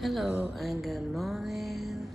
Hello and good morning.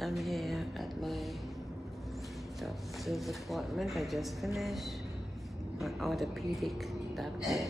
I'm here at my doctor's appointment. I just finished my orthopedic doctor.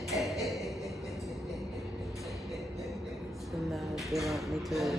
So now they want me to.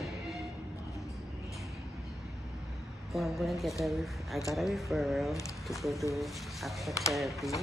Well, I'm gonna get a. I got a referral to go do aquatherapy,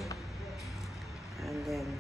and then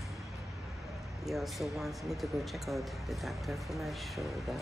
he also wants me to go check out the doctor for my shoulder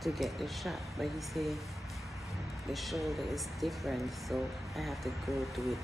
to get the shot. But he said the shoulder is different, so I have to go do it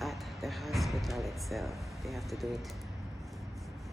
at the hospital itself. They have to do it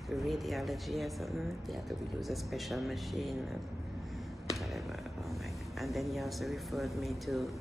the radiology or something. They have to use a special machine or whatever. Oh my! And then he also referred me to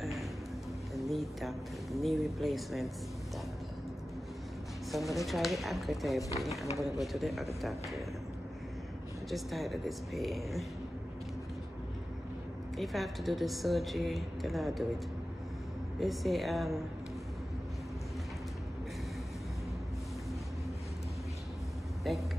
um, the knee doctor, knee replacements doctor. So I'm gonna try the aquatherapy. I'm gonna go to the other doctor. I'm just tired of this pain. If I have to do the surgery, then I'll do it. They say um like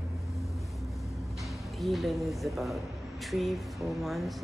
healing is about three, four months.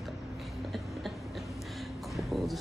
cold,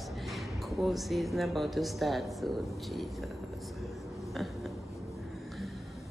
cold season about to start, so Jesus.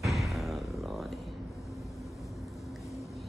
oh Lordy.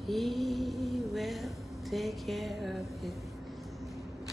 He will take care of you.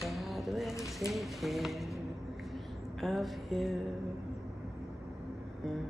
God will take care of you. Mm.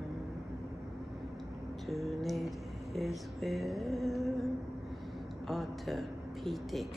To need his will. Orthopedic.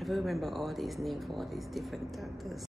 I remember all these names for all these different doctors.